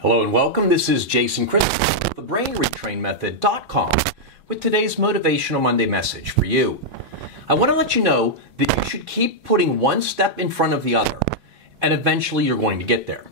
Hello and welcome. This is Jason Christopher thebrainretrainmethod.com with today's Motivational Monday message for you. I want to let you know that you should keep putting one step in front of the other, and eventually you're going to get there.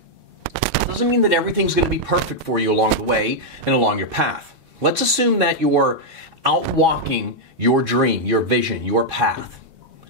It doesn't mean that everything's going to be perfect for you along the way and along your path. Let's assume that you're out walking your dream, your vision, your path,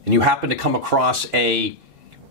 and you happen to come across a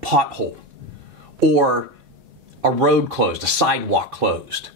pothole or a road closed, a sidewalk closed.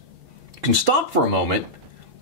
You can stop for a moment,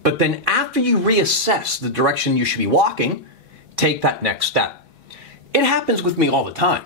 but then after you reassess the direction you should be walking, take that next step. It happens with me all the time.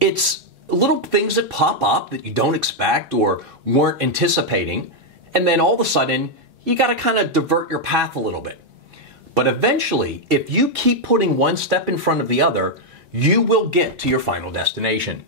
It's little things that pop up that you don't expect or weren't anticipating, and then all of a sudden, you got to kind of divert your path a little bit. But eventually, if you keep putting one step in front of the other, you will get to your final destination.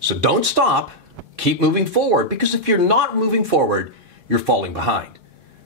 So don't stop, keep moving forward, because if you're not moving forward, you're falling behind.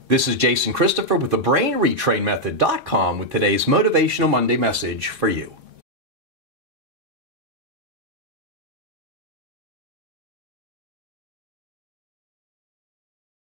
This is Jason Christopher with the BrainRetrainMethod.com with today's Motivational Monday message for you.